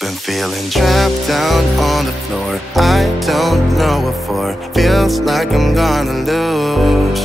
been feeling trapped down on the floor. I don't know what for. Feels like I'm gonna lose.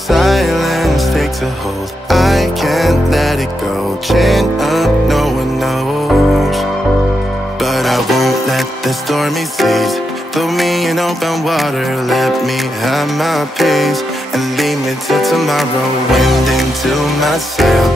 Silence takes a hold. I can't let it go. Chain up, no one knows. But I won't let the stormy seas throw me in open water. Let me have my peace and leave me till tomorrow. Wind into my sail,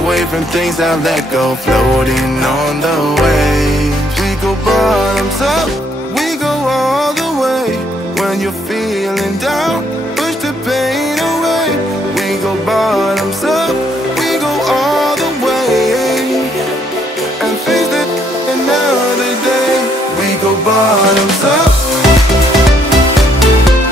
away from things I let go, floating on the waves. We go bottoms up,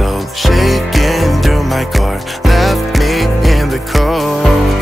soul, shaking through my core, left me in the cold.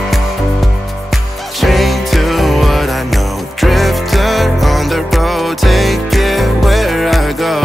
Chained to what I know, drifter on the road, take it where I go.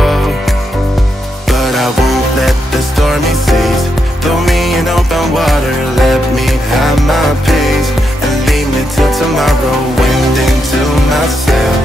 But I won't let the stormy seas throw me in open water. Let me have my peace and leave me till tomorrow. Wind into my sail,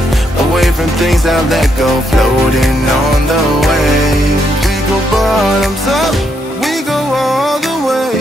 away from things I let go, floating on the waves. Go bottoms up, we go all the way.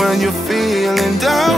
When you're feeling down,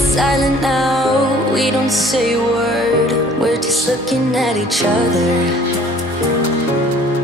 silent now, we don't say a word. We're just looking at each other.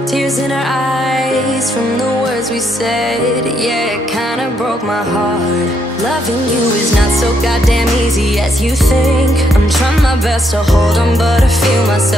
Tears in our eyes from the words we said. Yeah, it kinda broke my heart. Loving you is not so goddamn easy as you think. I'm trying my best to hold on, but I feel myself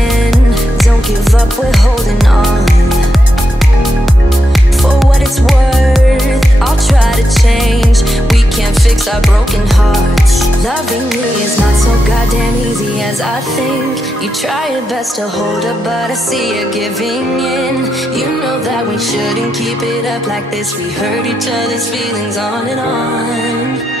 can't our broken hearts. Loving me is not so goddamn easy as I think. You try your best to hold up, but I see you giving in. You know that we shouldn't keep it up like this. We hurt each other's feelings on and on.